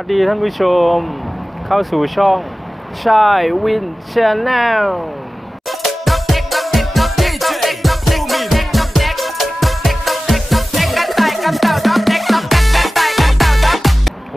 วัสดีท่านผู้ชม เข้าสู่ช่องชายวินชาแนล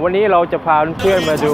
วันนี้เราจะพาเพื่อนมาดู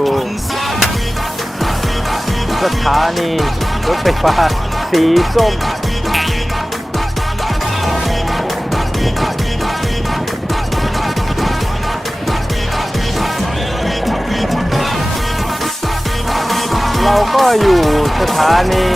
สถานีรถไฟฟ้าสีส้ม เราก็อยู่สถานี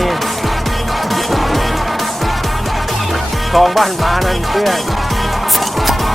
คลองบ้านม้านั่นเพื่อน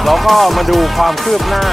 เราก็มาดูความคืบหน้า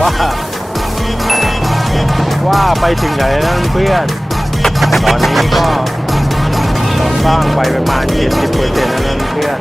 ว่า ว่าไปถึงไหนนั่นเพื่อน ตอนนี้ก็สร้างไปประมาณ 70%แล้วนั่นเพื่อน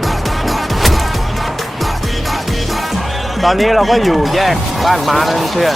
ตอนนี้เราก็อยู่แยกบ้านม้านั่นเพื่อน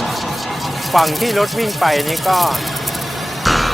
ฝั่งที่รถวิ่งไปนี่ก็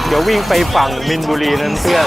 เดี๋ยววิ่งไปฝั่งมินบุรีนั่นเพื่อน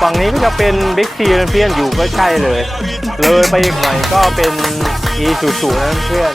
ฝั่งนี้ก็จะเป็นบิ๊กซีนั่นเพื่อนอยู่ใกล้ๆเลย เลยไปอีกหน่อยก็เป็นอีสูสูนั่นเพื่อน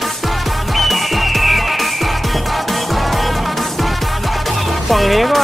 ฝั่งนี้ก็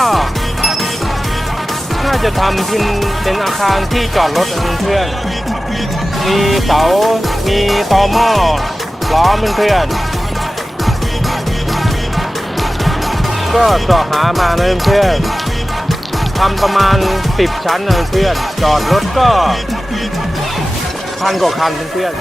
น่าจะทำเป็นเป็นอาคารที่จอดรถนะเพื่อน มีเสา มีตอหม้อล้อมเพื่อน ก็เสอหามานะเพื่อนทำประมาณ 10 ชั้นนะเพื่อน จอดรถก็พันกว่าคันเพื่อน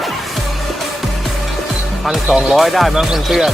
พันสองร้อยได้มั้งเพื่อน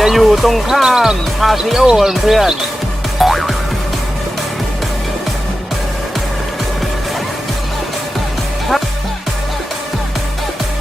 จะอยู่ตรงข้ามพาซิโอเพื่อน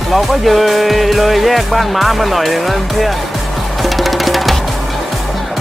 เราก็เยยเลยแยกบ้านม้ามาหน่อยหนึ่งนะเพื่อน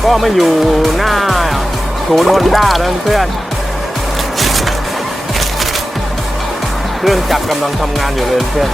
ก็มาอยู่หน้าศูนย์ฮอนด้าเพื่อน เครื่องจักรกำลังทำงานอยู่เลยเพื่อน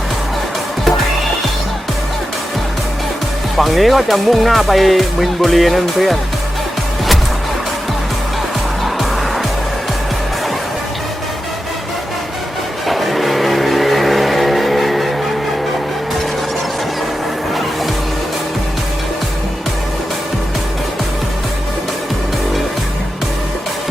ฝั่งนี้ก็จะมุ่งหน้าไปมินบุรีนั่นเพื่อน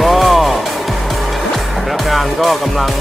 ก็พนักงานก็กำลัง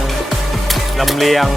ลำเลียง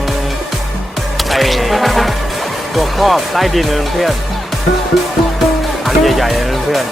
ไอ้ ตัวครอบใต้ดินนะเพื่อนอันใหญ่ๆนะเพื่อน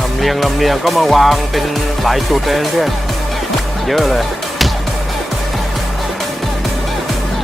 ลำเลียงลำเลียงก็มาวางเป็นหลายจุดเลยเพื่อนเยอะเลย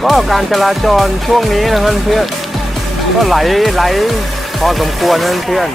ก็การจราจรช่วงนี้นะครับเพื่อนก็ไหลไหลพอสมควรนะเพื่อน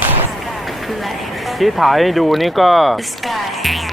ที่ถ่ายให้ดูนี่ก็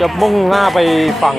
จะมุ่งหน้าไปฝั่ง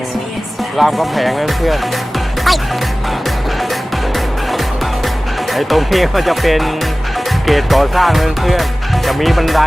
รามคำแหงนะเพื่อนไอ้ตรงนี้ก็จะเป็นเกตก่อสร้างนะเพื่อน จะมีบันได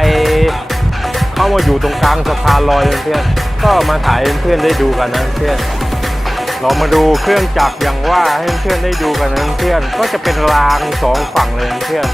เข้ามาอยู่ตรงกลางสะพานลอยนะเพื่อน ก็มาถ่ายให้เพื่อนได้ดูกันนะเพื่อน เรามาดูเครื่องจักรอย่างว่าให้เพื่อนได้ดูกันนะเพื่อน ก็จะเป็นรางสองฝั่งเลยนะเพื่อน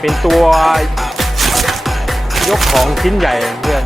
เป็นตัว ยกของชิ้นใหญ่เพื่อน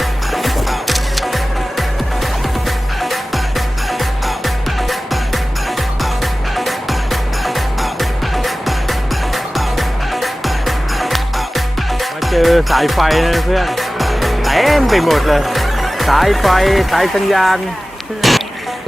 มาเจอสายไฟนะเพื่อนเต็มไปหมดเลย สายไฟสายสัญญาณ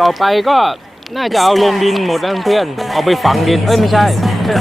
ต่อไปก็น่าจะเอาลงดินหมดนะเพื่อน เอาไปฝังดิน เอ้ยไม่ใช่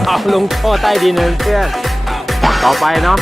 เอาลงท่อใต้ดินนะเพื่อน ต่อไปเนาะ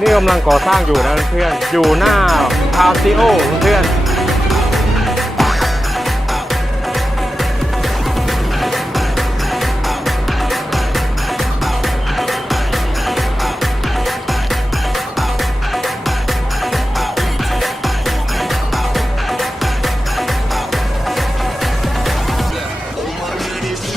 นี่กำลังก่อสร้างอยู่นะเพื่อน อยู่หน้าพาซิโอเพื่อน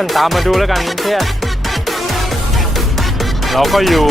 อนๆตามมาดูแล้วกันเพื่อนเราก็อยู่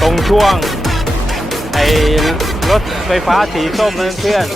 ตรงช่วงไอ้รถไฟฟ้าสีส้มนะเพื่อน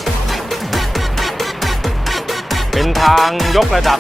เป็นทางยกระดับ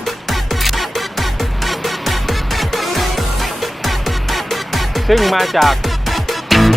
ซึ่งมาจาก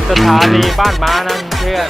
สถานีบ้านม้านั่นเพื่อน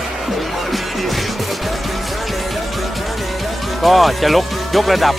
ก็จะลกยกระดับ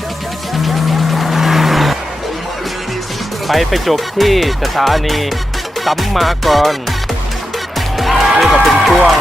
ไปไปจบที่สถานีสัมมากรนี่ก็เป็นช่วง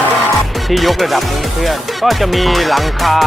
ที่ยกระดับนึงเพื่อน ก็จะมีหลังคา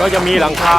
ก็จะมีหลังคา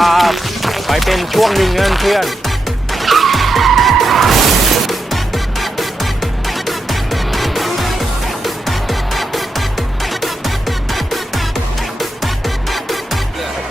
ไปเป็นช่วงหนึ่งเงินเพื่อน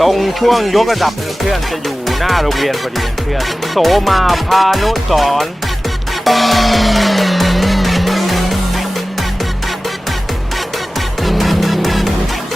ตรงช่วงยกระดับเพื่อนจะอยู่ หน้าโรงเรียนพอดีเพื่อนโสมาพานุสรณ์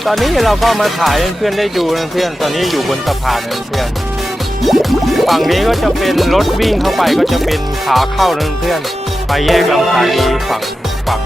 ตอนนี้เราก็มาถ่ายเพื่อนได้ดูนะเพื่อน ตอนนี้อยู่บนสะพานนะเพื่อน ฝั่งนี้ก็จะเป็นรถวิ่งเข้าไปก็จะเป็นขาเข้านะเพื่อน ไปแยกลำไส้ฝั่งฝั่ง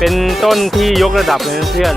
เป็นต้นที่ยกระดับเลยนเพื่อน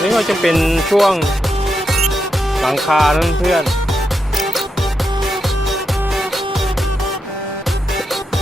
นี่ก็จะเป็นช่วงหลังคาเพื่อน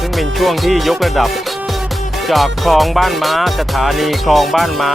ซึ่งเป็นช่วงที่ยกระดับ จากคลองบ้านม้าสถานีคลองบ้านม้า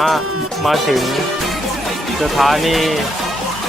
มาถึงสถานี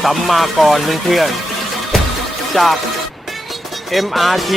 สัมมากรเพื่อนๆ จาก MRT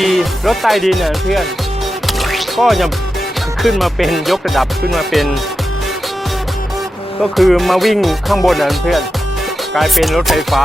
รถใต้ดินนะเพื่อน ก็จะขึ้นมาเป็นยกระดับขึ้นมาเป็น ก็คือมาวิ่งข้างบนนะเพื่อน กลายเป็นรถไฟฟ้า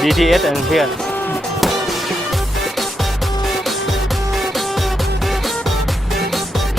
BTS นะเพื่อน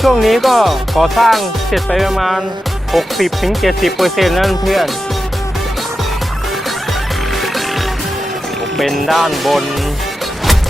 ช่วงนี้ก็ก่อสร้างเสร็จไปประมาณ 60-70%นั่นเพื่อน เป็นด้านบน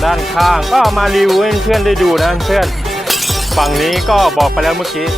ด้านข้างก็มารีวิวให้เพื่อนได้ดูนะเพื่อนฝั่งนี้ก็บอกไปแล้วเมื่อกี้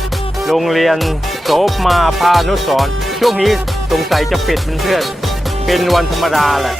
โรงเรียนโสมาพานุสรณ์ช่วงนี้สงสัยจะปิดเพื่อนเป็นวันธรรมดาแหละ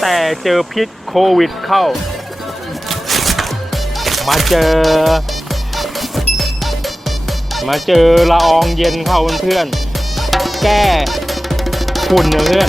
แต่เจอพิษโควิดเข้า มาเจอ มาเจอละอองเย็นเข้าเพื่อนแก้ฝุ่นนะเพื่อน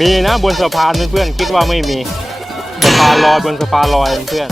มีนะบนสะพานเพื่อนๆคิดว่าไม่มีสะพานลอยบนสะพานลอยเพื่อน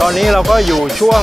ตอนนี้เราก็อยู่ช่วง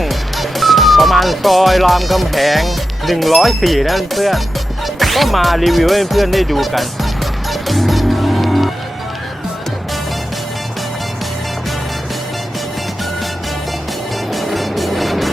ประมาณซอยรามคำแหง 104 นั่นเพื่อน ก็มารีวิวให้เพื่อนได้ดูกัน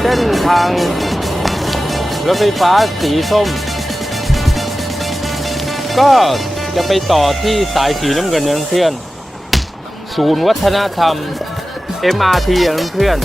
เส้นทางรถไฟฟ้าสีส้ม ก็จะไปต่อที่สายสีน้ำเงินนะเพื่อน ศูนย์วัฒนธรรม MRT นะเพื่อน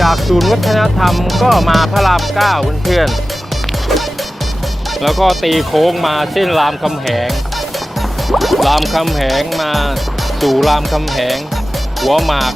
จากศูนย์วัฒนธรรมก็มาพระรามเก้าเพื่อนๆ แล้วก็ตีโค้งมาเส้นรามคำแหง รามคำแหงมา สู่รามคำแหง หัวหมาก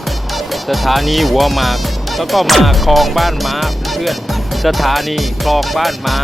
สถานีหัวหมาก แล้วก็มาคลองบ้านม้าเพื่อนสถานีคลองบ้านม้า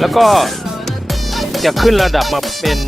แล้วก็จะขึ้นระดับมาเป็น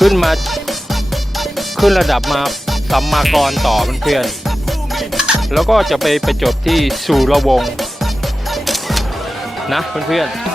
ขึ้นมา ขึ้นระดับมาสัมมากรต่อเพื่อนๆแล้วก็จะไปไปจบที่สุรวงนะเพื่อนๆ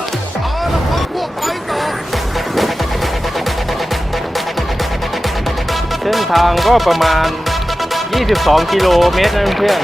เส้นทางก็ประมาณ 22 กิโลเมตรนะเพื่อน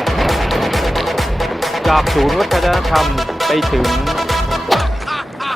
จากศูนย์วัฒนธรรมไปถึง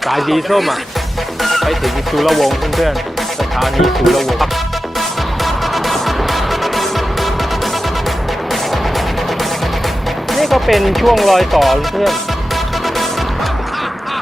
สายสีส้มอะ ไปถึงสุรวงศ์เพื่อนๆ สถานีสุรวงศ์นี่ก็เป็นช่วงรอยต่อเพื่อน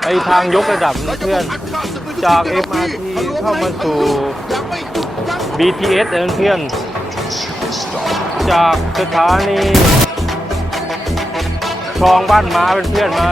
ไอทางยกระดับนะเพื่อน จาก MRT เข้ามาสู่ BTS เองเพื่อน จากสถานีคลองบ้านม้าเป็นเพื่อนมา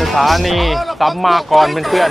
สถานีสัมมากรเป็นเพื่อน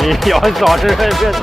มีย้อนสอนด้วยเพื่อน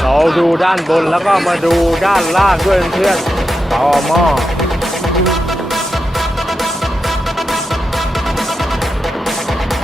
เราดูด้านบนแล้วก็มาดูด้านล่างด้วยเพื่อนต่อหม้อ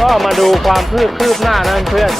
ก็มาดูความคืบคืบหน้านะเพื่อน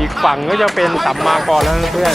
อีกฝั่งก็จะเป็นสัมมากรแล้วนเพื่อน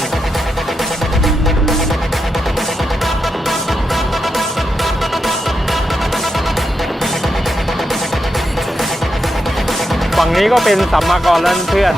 ฝั่งนี้ก็เป็นสัมมากรแล้วนเพื่อน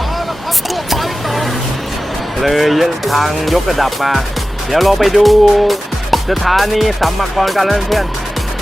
เลยทางยกระดับมา เดี๋ยวเราไปดูสถานีสัมมากรกันแล้วนเพื่อน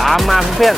ตามมาเพื่อน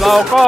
เราก็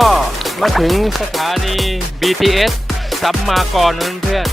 มาถึงสถานี BTS สัมมากรนั่นเพื่อน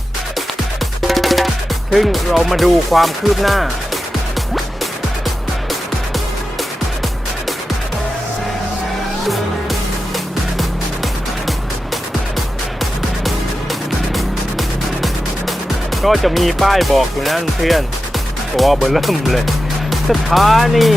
ซึ่งเรามาดูความคืบหน้า ก็จะมีป้ายบอกอยู่นั่นเพื่อน ตัวเบอร์เริ่มเลย สถานี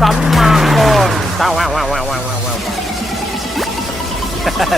สัมมากรต้าวว้าวว้าวว้าวว้าวว้าวว้าว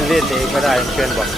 เล่นเองก็ได้เพื่อนบอก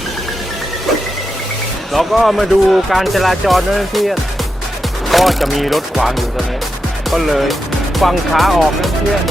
เราก็มาดูการจราจรนั่นเพื่อนก็จะมีรถขวางอยู่ตรงนี้ ก็เลยฟังขาออกนั่นเพื่อน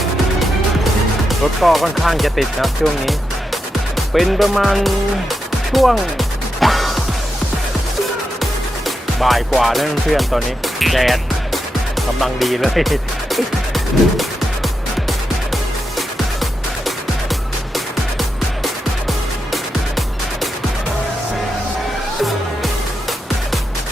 รถก็ค่อนข้างจะติดนะช่วงนี้ เป็นประมาณช่วงบ่ายกว่าแล้วเพื่อนตอนนี้แดดกำลังดีเลย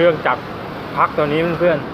เครื่องจักรพักตัวนี้เพื่อนๆ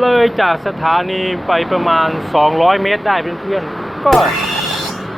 เลยจากสถานีไปประมาณ 200 เมตรได้เพื่อนๆ ก็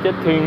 จะถึง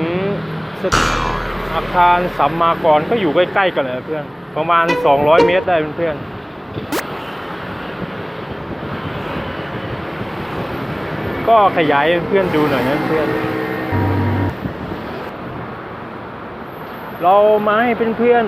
อาคารสัมมากรก็อยู่ใกล้ๆกันเลยเพื่อน ประมาณ 200 เมตรได้เพื่อนๆก็ขยายเพื่อนดูหน่อยนะเพื่อน เรามาให้เพื่อน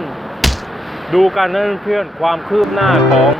ๆดูกันนะเพื่อนความคืบหน้าของ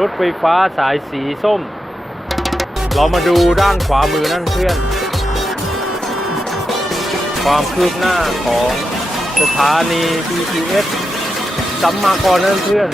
รถไฟฟ้าสายสีส้ม เรามาดูด้านขวามือนั่นเพื่อน ความคืบหน้าของสถานี BTS สัมมากรนั่นเพื่อน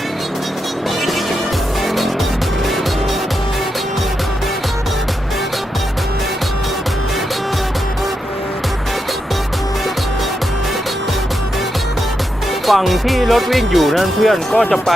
ฝั่งที่รถวิ่งอยู่นั่นเพื่อนก็จะไป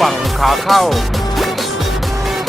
ฝั่งขาเข้า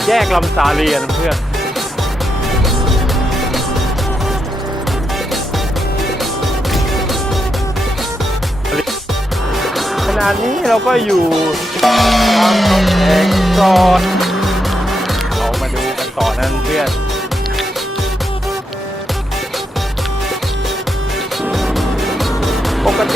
แยกลำสาเรียนเพื่อนขนาดนี้เราก็อยู่ตามกำแพงจอดเรามาดูกันต่อนั่นเพื่อน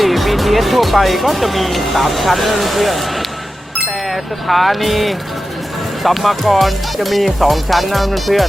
ติ BTS ทั่วไปก็จะมี 3 ชั้นนะเพื่อนแต่สถานีสัมมากรจะมี 2 ชั้นนะเพื่อน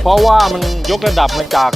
เพราะว่ามันยกระดับมาจาก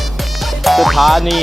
สถานี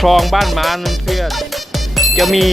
คลองบ้านม้านั่นเพื่อนจะมี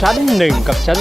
ชั้น 1 กับชั้น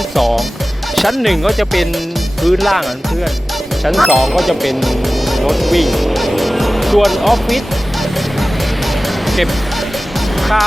2 ชั้น 1 ก็จะเป็นพื้นล่างนั่นเพื่อน ชั้น 2 ก็จะเป็นรถวิ่ง ส่วนออฟฟิศ เก็บค่า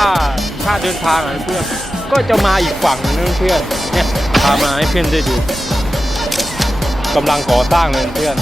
ค่าเดินทางอะเพื่อนก็จะมาอีกฝั่งนึงเพื่อนเนี่ยพามาให้เพื่อนได้ดูกำลังก่อสร้างเลยเพื่อน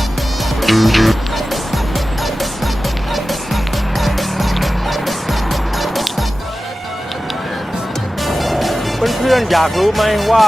เพื่อนๆอยากรู้ไหมว่า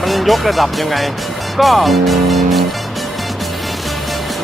มันยกระดับยังไง ก็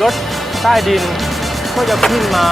รถใต้ดินก็จะขึ้นมา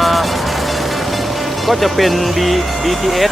ก็จะเป็น B BTS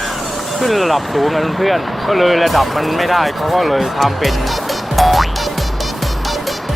ขึ้นระดับสูงกันเพื่อน ก็เลยระดับมันไม่ได้เขาก็เลยทำเป็น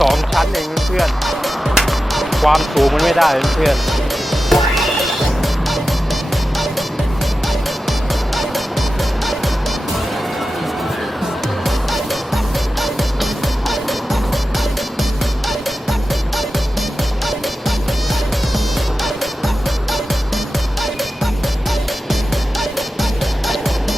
สองชั้นเองเพื่อน ความสูงมันไม่ได้เพื่อน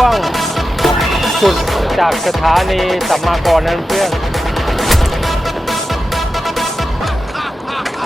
วงสุดจากสถานีสัมมากรนั้นเพื่อน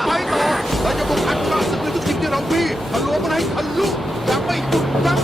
ไปต่อเราจะบุกอัดฆ่าศึกในทุกสิ่งที่เรามีทะลวงมันให้ทะลุอย่าไม่หยุดยั้ง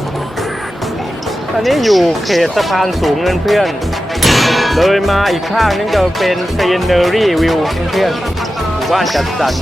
ตอนนี้อยู่เขตสะพานสูงนั่นเพื่อน เลยมาอีกข้างนึงจะเป็นเซนเนอรี่วิวเพื่อนบ้านจัดสรร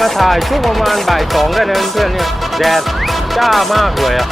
มาถ่ายช่วงประมาณบ่ายสองได้นะเพื่อนเนี่ยแดดจ้ามากเลยอะ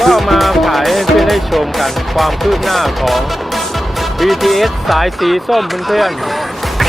ก็มาถ่ายให้เพื่อนได้ชมกันความคืบหน้าของ BTS สายสีส้มเพื่อน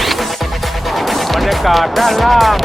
ๆบรรยากาศด้านล่าง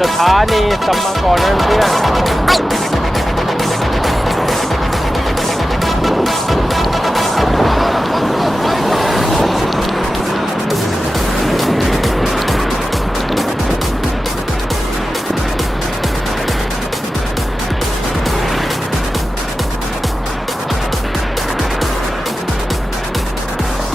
สถานีสัมมากรนั่นเพื่อน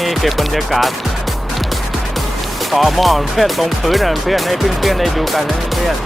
นี่เก็บบรรยากาศต่อหม้อเพื่อนตรงพื้นนะเพื่อนให้เพื่อนๆได้ดูกันนะเพื่อน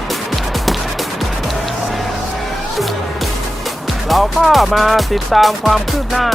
เราก็มาติดตามความคืบหน้า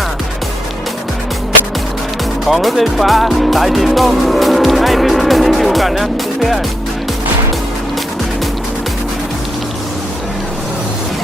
ของรถไฟฟ้าสายสีส้มให้เพื่อนๆได้ดูกันนะเพื่อน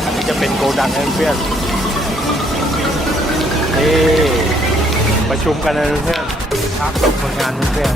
อันนี้จะเป็นโกดังนะเพื่อนนี่ประชุมกันนะเพื่อน พักตกผลงานเพื่อน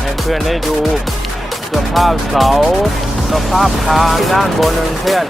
ให้เพื่อนได้ดูสภาพเสาสภาพคานด้านบนเพื่อน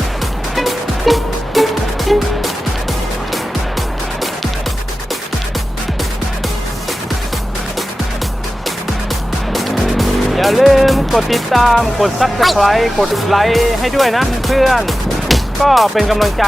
อย่าลืมกดติดตามกดซับสไครต์กดไลค์ให้ด้วยนะเพื่อนก็เป็นกำลังใจ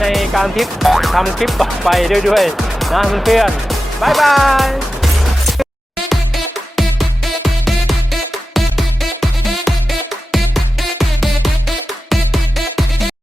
ในการทิปทำคลิปต่อไปด้วยด้วยๆนะเพื่อนๆบ๊ายบาย